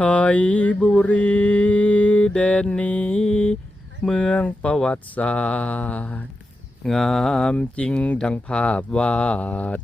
ชัยบุรีแดนนี้ เมืองประวัติศาสตร์ งามจริงดังภาพวาด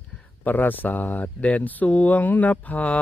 ปราสาทแดนสวงนภา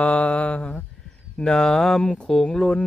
น้ำโขงล้น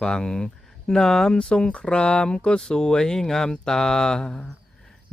ฝั่ง น้ำสงครามก็สวยงามตา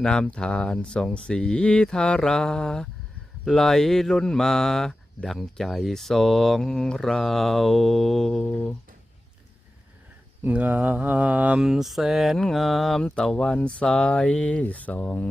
น้ำทานสองสีทารา ไหลล้นมาดังใจสองเรา งามแสนงามตะวันใสส่อง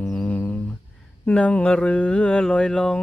นั่งเรือลอยล่อง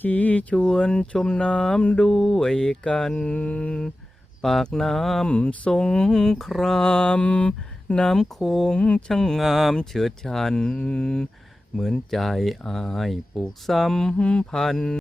ที่ชวนชมน้ำด้วยกัน ปากน้ำสงคราม น้ำโขงช่างงามเฉิดชัน เหมือนใจอายปลูกสัมพันธ์